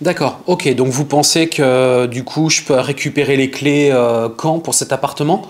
D'accord, ok. Donc vous pensez que du coup je peux récupérer les clés euh, quand pour cet appartement?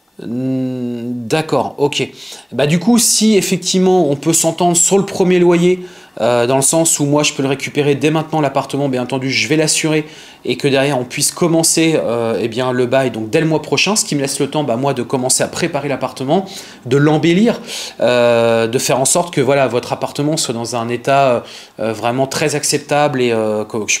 Hmm, D'accord, ok. Bah du coup, si effectivement on peut s'entendre sur le premier loyer, euh, dans le sens où moi je peux le récupérer dès maintenant l'appartement, bien entendu, je vais l'assurer et que derrière on puisse commencer euh, eh bien, le bail donc dès le mois prochain, ce qui me laisse le temps bah, moi de commencer à préparer l'appartement, de l'embellir, euh, de faire en sorte que voilà votre appartement soit dans un état vraiment très acceptable et que je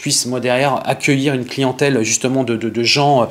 puisse moi derrière accueillir une clientèle justement de, de, gens,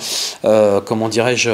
comment dirais-je,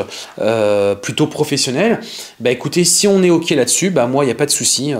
plutôt professionnels. Bah écoutez, si on est ok là-dessus, bah moi il n'y a pas de souci,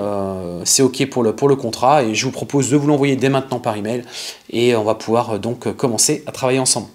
c'est ok pour le, pour le contrat et je vous propose de vous l'envoyer dès maintenant par email et on va pouvoir euh, donc euh, commencer à travailler ensemble.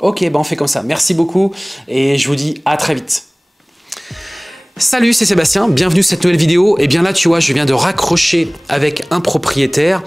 Ok, bah on fait comme ça. Merci beaucoup et je vous dis à très vite. Salut, c'est Sébastien, bienvenue sur cette nouvelle vidéo. Et bien là, tu vois, je viens de raccrocher avec un propriétaire.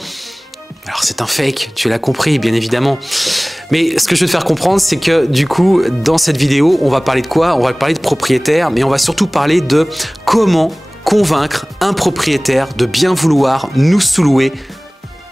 Alors c'est un fake, tu l'as compris, bien évidemment. Mais ce que je veux te faire comprendre, c'est que du coup, dans cette vidéo, on va parler de quoi? On va parler de propriétaire, mais on va surtout parler de comment convaincre un propriétaire de bien vouloir nous sous-louer,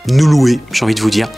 nous louer, j'ai envie de vous dire,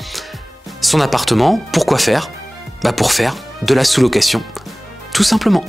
son appartement. Pourquoi faire? Bah pour faire de la sous-location, tout simplement.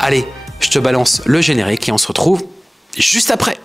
Allez, je te balance le générique et on se retrouve juste après.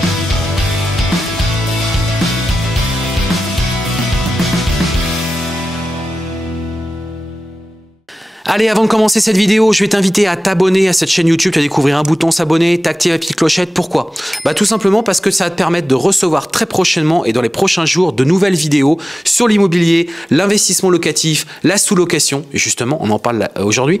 Allez, avant de commencer cette vidéo, je vais t'inviter à t'abonner à cette chaîne YouTube. Tu vas découvrir un bouton s'abonner, t'activer la petite clochette. Pourquoi? Bah tout simplement parce que ça va te permettre de recevoir très prochainement et dans les prochains jours de nouvelles vidéos sur l'immobilier, l'investissement locatif, la sous-location. Et justement, on en parle euh, aujourd'hui.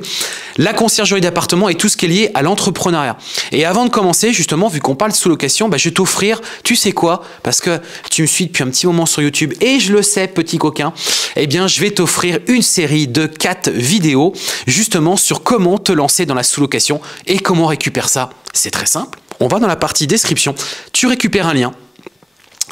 La conciergerie d'appartement et tout ce qui est lié à l'entrepreneuriat. Et avant de commencer, justement, vu qu'on parle sous-location, bah, je vais t'offrir, tu sais quoi? Parce que tu me suis depuis un petit moment sur YouTube et je le sais, petit coquin, eh bien, je vais t'offrir une série de 4 vidéos justement sur comment te lancer dans la sous-location et comment on récupère ça. C'est très simple. On va dans la partie description. Tu récupères un lien.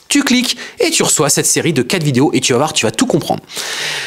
Tu cliques et tu reçois cette série de 4 vidéos et tu vas voir, tu vas tout comprendre.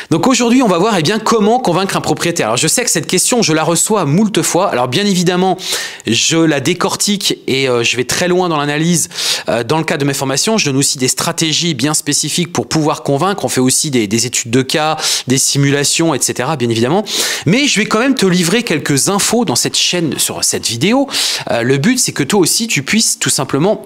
Donc aujourd'hui, on va voir eh bien, comment convaincre un propriétaire. Alors je sais que cette question, je la reçois moult fois. Alors bien évidemment, je la décortique et euh, je vais très loin dans l'analyse. Euh, dans le cadre de mes formations, je donne aussi des stratégies bien spécifiques pour pouvoir convaincre. On fait aussi des, des études de cas, des simulations, etc. Bien évidemment. Mais je vais quand même te livrer quelques infos dans cette chaîne, sur cette vidéo. Euh, le but, c'est que toi aussi, tu puisses tout simplement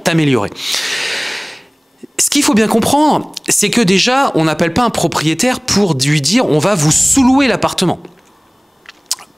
t'améliorer. Ce qu'il faut bien comprendre, c'est que déjà, on n'appelle pas un propriétaire pour lui dire on va vous sous-louer l'appartement.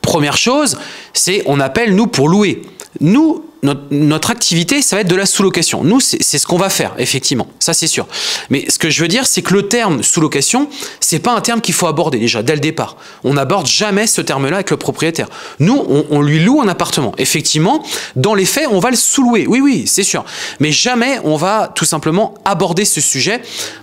Première chose, c'est on appelle nous pour louer. Nous, notre, activité, ça va être de la sous-location. Nous, c'est ce qu'on va faire, effectivement. Ça, c'est sûr. Mais ce que je veux dire, c'est que le terme sous-location, c'est pas un terme qu'il faut aborder déjà dès le départ. On n'aborde jamais ce terme-là avec le propriétaire. Nous, on, lui loue un appartement. Effectivement, dans les faits, on va le sous-louer. Oui, oui, c'est sûr. Mais jamais on va tout simplement aborder ce sujet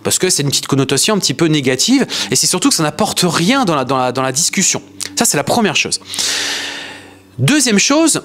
parce que c'est une petite connotation un petit peu négative et c'est surtout que ça n'apporte rien dans la discussion. Ça, c'est la première chose. Deuxième chose,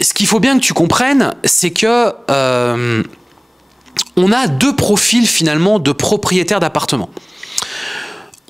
ce qu'il faut bien que tu comprennes, c'est que euh, on a deux profils finalement de propriétaires d'appartements.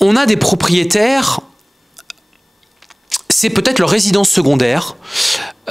On a des propriétaires, c'est peut-être leur résidence secondaire,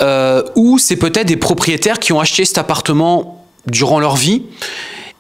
euh, ou c'est peut-être des propriétaires qui ont acheté cet appartement durant leur vie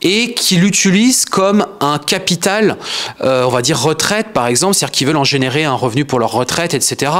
et qui l'utilisent comme un capital, euh, on va dire retraite par exemple, c'est-à-dire qu'ils veulent en générer un revenu pour leur retraite, etc.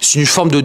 C'est une forme de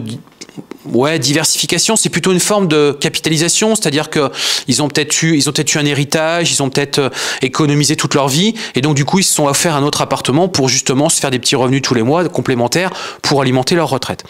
ouais, diversification, c'est plutôt une forme de capitalisation, c'est-à-dire que ils ont peut-être eu, ils ont peut-être eu un héritage, ils ont peut-être euh, économisé toute leur vie, et donc du coup ils se sont offerts un autre appartement pour justement se faire des petits revenus tous les mois complémentaires pour alimenter leur retraite.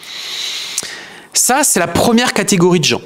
Ça, c'est la première catégorie de gens,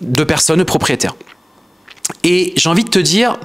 de personnes, propriétaires. Et j'ai envie de te dire,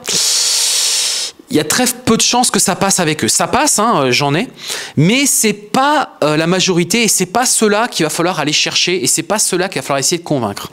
il y a très peu de chances que ça passe avec eux. Ça passe, hein, j'en ai, mais c'est pas euh, la majorité et c'est pas cela qu'il va falloir aller chercher et c'est pas cela qu'il va falloir essayer de convaincre.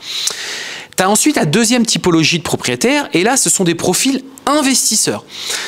Tu as ensuite la deuxième typologie de propriétaires, et là, ce sont des profils investisseurs.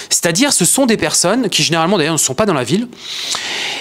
C'est-à-dire, ce sont des personnes qui, généralement, d'ailleurs, ne sont pas dans la ville,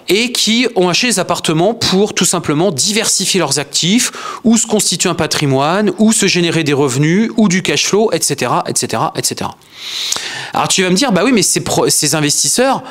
et qui ont acheté des appartements pour tout simplement diversifier leurs actifs, ou se constituer un patrimoine, ou se générer des revenus, ou du cash flow, etc., etc., etc. Alors, tu vas me dire, bah oui, mais ces, investisseurs,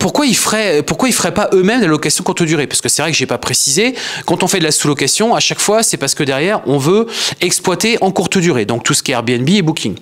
pourquoi ils feraient, pourquoi ils feraient pas eux-mêmes la location courte durée? Parce que c'est vrai que j'ai pas précisé. Quand on fait de la sous-location, à chaque fois, c'est parce que derrière, on veut exploiter en courte durée. Donc tout ce qui est Airbnb et Booking.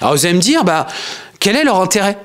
Alors vous allez me dire, bah, quel est leur intérêt?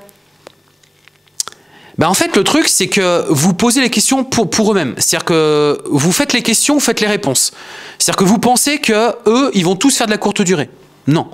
Bah en fait, le truc, c'est que vous posez les questions pour, eux-mêmes. C'est-à-dire que vous faites les questions, vous faites les réponses. C'est-à-dire que vous pensez que eux, ils vont tous faire de la courte durée. Non.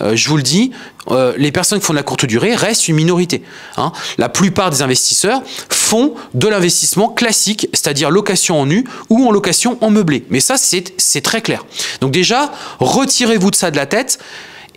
Euh, je vous le dis, euh, les personnes qui font de la courte durée restent une minorité. Hein. La plupart des investisseurs font de l'investissement classique, c'est-à-dire location en nu ou en location en meublé. Mais ça, c'est très clair. Donc déjà, retirez-vous de ça de la tête.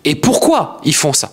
Et pourquoi ils font ça?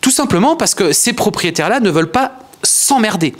Tout simplement parce que ces propriétaires-là ne veulent pas s'emmerder.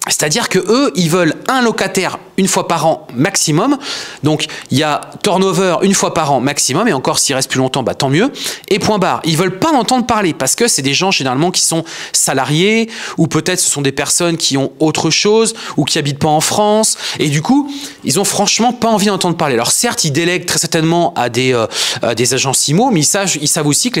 C'est-à-dire que eux, ils veulent un locataire une fois par an maximum. Donc il y a turnover une fois par an maximum, et encore s'il reste plus longtemps, bah, tant mieux. Et point barre. Ils veulent pas entendre parler parce que c'est des gens généralement qui sont salariés, ou peut-être ce sont des personnes qui ont autre chose, ou qui habitent pas en France. Et du coup, ils ont franchement pas envie d'entendre parler. Alors certes, ils délèguent très certainement à des, euh, des agents CIMO, mais ils savent, aussi que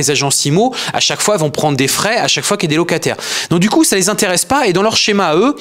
les agents CIMO, à chaque fois, vont prendre des frais à chaque fois qu'il y a des locataires. Donc du coup, ça les intéresse pas, et dans leur schéma à eux,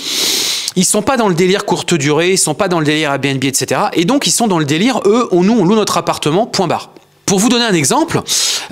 ils sont pas dans le délire courte durée, ils sont pas dans le délire Airbnb, etc. Et donc ils sont dans le délire, eux, on, nous, on loue notre appartement, point barre. Pour vous donner un exemple,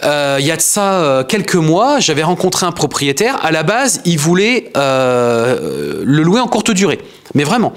euh, il y a de ça euh, quelques mois, j'avais rencontré un propriétaire. À la base, il voulait euh, le louer en courte durée, mais vraiment.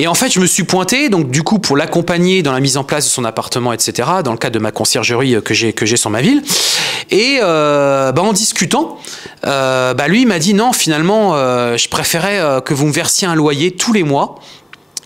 Et en fait, je me suis pointé, donc du coup, pour l'accompagner dans la mise en place de son appartement, etc., dans le cadre de ma conciergerie que j'ai que j'ai sur ma ville. Et euh, bah, en discutant, euh, bah, lui m'a dit non, finalement, euh, je préférais que vous me versiez un loyer tous les mois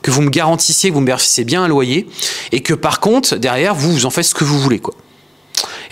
que vous me garantissiez que vous me versiez bien un loyer et que par contre derrière vous vous en faites ce que vous voulez quoi.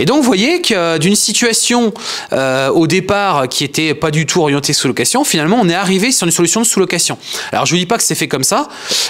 Et donc, vous voyez que d'une situation euh, au départ qui était pas du tout orientée sous-location, finalement, on est arrivé sur une solution de sous-location. Alors, je vous dis pas que c'est fait comme ça.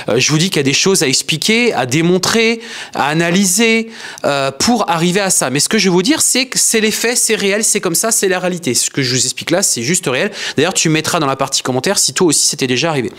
Euh, je vous dis qu'il y a des choses à expliquer, à démontrer, à analyser euh, pour arriver à ça. Mais ce que je vais vous dire, c'est que c'est les faits, c'est réel, c'est comme ça, c'est la réalité. Ce que je vous explique là, c'est juste réel. D'ailleurs, tu mettras dans la partie commentaire si toi aussi c'était déjà arrivé.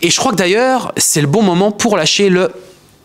Et je crois que d'ailleurs, c'est le bon moment pour lâcher le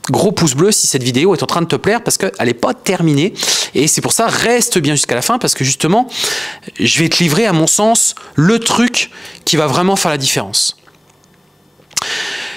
gros pouce bleu si cette vidéo est en train de te plaire parce qu'elle n'est pas terminée. Et c'est pour ça, reste bien jusqu'à la fin parce que justement, je vais te livrer à mon sens le truc qui va vraiment faire la différence.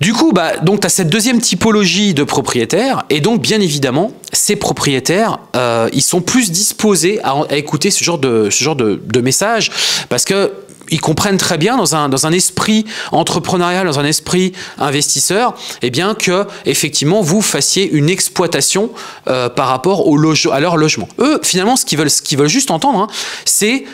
Du coup, bah, donc tu as cette deuxième typologie de propriétaires, et donc bien évidemment, ces propriétaires, euh, ils sont plus disposés à, écouter ce genre de, ce de, de messages, parce que ils comprennent très bien dans un, esprit entrepreneurial, dans un esprit investisseur, eh bien que effectivement vous fassiez une exploitation euh, par rapport au à leur logement. Eux, finalement, ce qu'ils veulent, veulent juste entendre, hein, c'est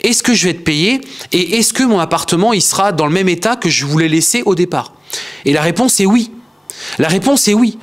est-ce que je vais te payer et est-ce que mon appartement il sera dans le même état que je voulais laisser au départ? Et la réponse est oui. La réponse est oui.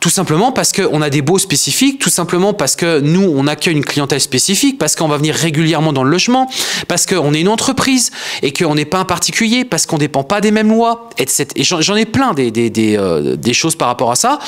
Tout simplement parce qu'on a des baux spécifiques, tout simplement parce que nous, on accueille une clientèle spécifique, parce qu'on va venir régulièrement dans le logement, parce qu'on est une entreprise et qu'on n'est pas un particulier, parce qu'on ne dépend pas des mêmes lois, etc. Et j'en ai plein euh, des, choses par rapport à ça.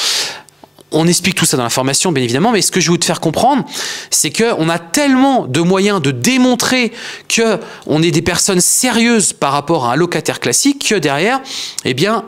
On explique tout ça dans la formation, bien évidemment, mais ce que je veux te faire comprendre, c'est qu'on a tellement de moyens de démontrer qu'on est des personnes sérieuses par rapport à un locataire classique que derrière, eh bien,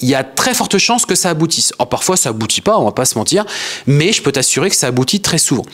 il y a très forte chance que ça aboutisse. Alors parfois ça aboutit pas, on va pas se mentir, mais je peux t'assurer que ça aboutit très souvent.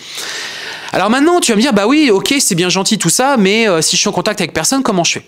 Alors maintenant, tu vas me dire, bah oui, ok, c'est bien gentil tout ça, mais euh, si je suis en contact avec personne, comment je fais?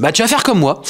Bah, tu vas faire comme moi.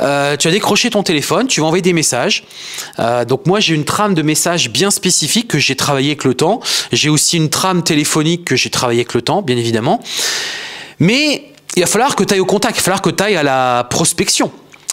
Euh, tu vas décrocher ton téléphone, tu vas envoyer des messages. Euh, donc moi, j'ai une trame de messages bien spécifique que j'ai travaillé avec le temps. J'ai aussi une trame téléphonique que j'ai travaillé avec le temps, bien évidemment. Mais il va falloir que tu ailles au contact, il va falloir que tu ailles à la prospection.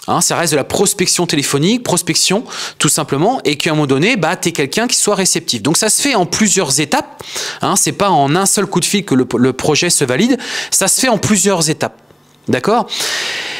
Hein, ça reste de la prospection téléphonique, prospection tout simplement, et qu'à un moment donné, bah, tu es quelqu'un qui soit réceptif. Donc ça se fait en plusieurs étapes. Hein, c'est pas en un seul coup de fil que le, projet se valide. Ça se fait en plusieurs étapes. D'accord?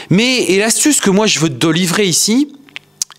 Mais l'astuce que moi je veux te livrer ici,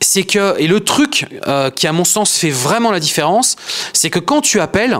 c'est que et le truc euh, qui à mon sens fait vraiment la différence, c'est que quand tu appelles,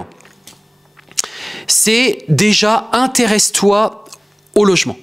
c'est déjà intéresse-toi au logement.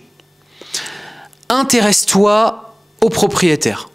Intéresse-toi au propriétaire.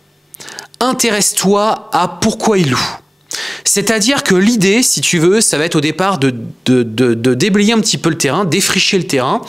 Intéresse-toi à pourquoi il loue. C'est-à-dire que l'idée, si tu veux, ça va être au départ de, de, déblayer un petit peu le terrain, défricher le terrain,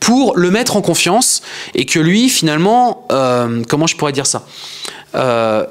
pour le mettre en confiance et que lui, finalement, euh, comment je pourrais dire ça? Euh,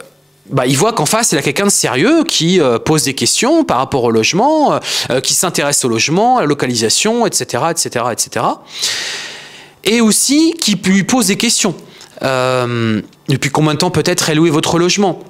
bah, il voit qu'en face, il a quelqu'un de sérieux qui euh, pose des questions par rapport au logement, qui s'intéresse au logement, à la localisation, etc., etc., etc. Et aussi qui lui pose des questions. Depuis combien de temps peut-être est loué votre logement?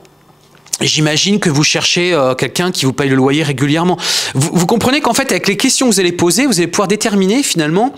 J'imagine que vous cherchez euh, quelqu'un qui vous paye le loyer régulièrement. Vous, comprenez qu'en fait, avec les questions que vous allez poser, vous allez pouvoir déterminer finalement,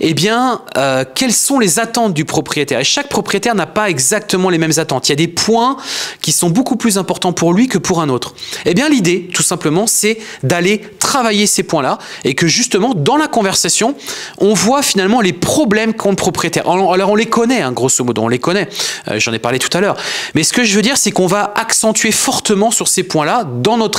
eh bien, euh, quelles sont les attentes du propriétaire. Et chaque propriétaire n'a pas exactement les mêmes attentes. Il y a des points qui sont beaucoup plus importants pour lui que pour un autre. Eh bien, l'idée, tout simplement, c'est d'aller travailler ces points-là et que justement, dans la conversation, on voit finalement les problèmes qu'ont le propriétaire. Alors, on les connaît, hein, grosso modo, on les connaît. Euh, j'en ai parlé tout à l'heure. Mais ce que je veux dire, c'est qu'on va accentuer fortement sur ces points-là dans notre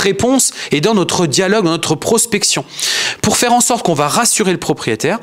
réponse et dans notre dialogue, dans notre prospection, pour faire en sorte qu'on va rassurer le propriétaire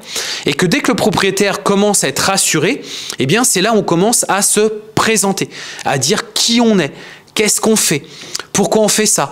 et que dès que le propriétaire commence à être rassuré, eh bien c'est là où on commence à se présenter, à dire qui on est, qu'est-ce qu'on fait, pourquoi on fait ça,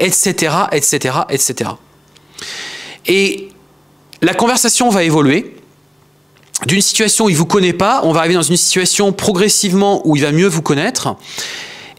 etc., etc., etc. Et la conversation va évoluer d'une situation où il ne vous connaît pas, on va arriver dans une situation progressivement où il va mieux vous connaître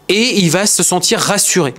et il va se sentir rassuré.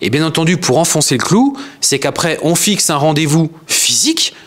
Et bien entendu, pour enfoncer le clou, c'est qu'après, on fixe un rendez-vous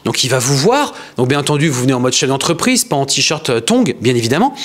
donc il va vous voir. Donc bien entendu, vous venez en mode chef d'entreprise, pas en t-shirt euh, tong, bien évidemment.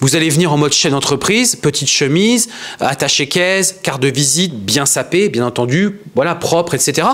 Vous allez venir en mode chef d'entreprise, petite chemise, attaché caisse, carte de visite, bien sapé, bien entendu, voilà, propre, etc.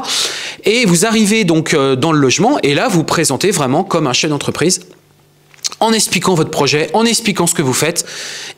Et vous arrivez donc euh, dans le logement, et là, vous, vous présentez vraiment comme un chef d'entreprise en expliquant votre projet, en expliquant ce que vous faites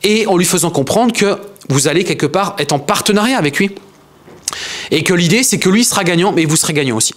et en lui faisant comprendre que vous allez quelque part être en partenariat avec lui. Et que l'idée, c'est que lui sera gagnant, mais vous serez gagnant aussi,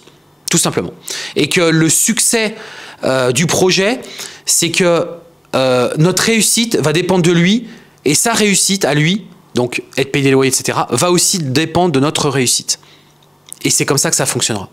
tout simplement. Et que le succès euh, du projet, c'est que euh, notre réussite va dépendre de lui et sa réussite à lui, donc être payé des loyers, etc., va aussi dépendre de notre réussite. Et c'est comme ça que ça fonctionnera.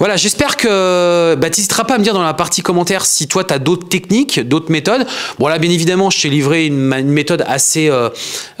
Voilà, j'espère que bah, tu n'hésiteras pas à me dire dans la partie commentaire si toi, tu as d'autres techniques, d'autres méthodes. Bon là, bien évidemment, je t'ai livré une, méthode assez euh,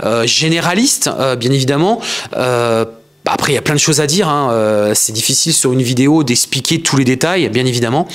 euh, généraliste, euh, bien évidemment. Bah, après, il y a plein de choses à dire. Hein. c'est difficile sur une vidéo d'expliquer tous les détails, bien évidemment.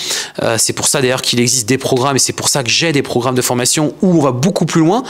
c'est pour ça d'ailleurs qu'il existe des programmes et c'est pour ça que j'ai des programmes de formation où on va beaucoup plus loin.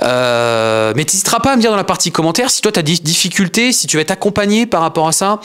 Euh, mais tu n'hésiteras pas à me dire dans la partie commentaire si toi tu as des difficultés, si tu veux être accompagné par rapport à ça.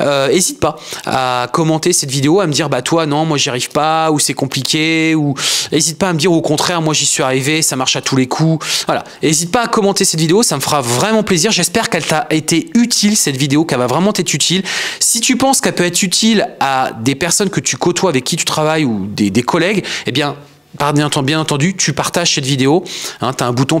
Euh, pas à commenter cette vidéo, à me dire bah toi non, moi j'y arrive pas, ou c'est compliqué, ou n'hésite pas à me dire au contraire, moi j'y suis arrivé, ça marche à tous les coups. Voilà, n'hésite pas à commenter cette vidéo, ça me fera vraiment plaisir. J'espère qu'elle t'a été utile cette vidéo, qu'elle va vraiment t'être utile. Si tu penses qu'elle peut être utile à des personnes que tu côtoies, avec qui tu travailles ou des collègues, eh bien Bien entendu, tu partages cette vidéo. Hein, tu as un bouton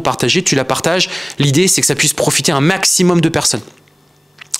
partager, tu la partages. L'idée, c'est que ça puisse profiter un maximum de personnes.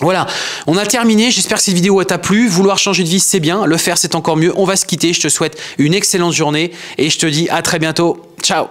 Voilà, on a terminé. J'espère que cette vidéo t'a plu. Vouloir changer de vie, c'est bien. Le faire, c'est encore mieux. On va se quitter. Je te souhaite une excellente journée et je te dis à très bientôt. Ciao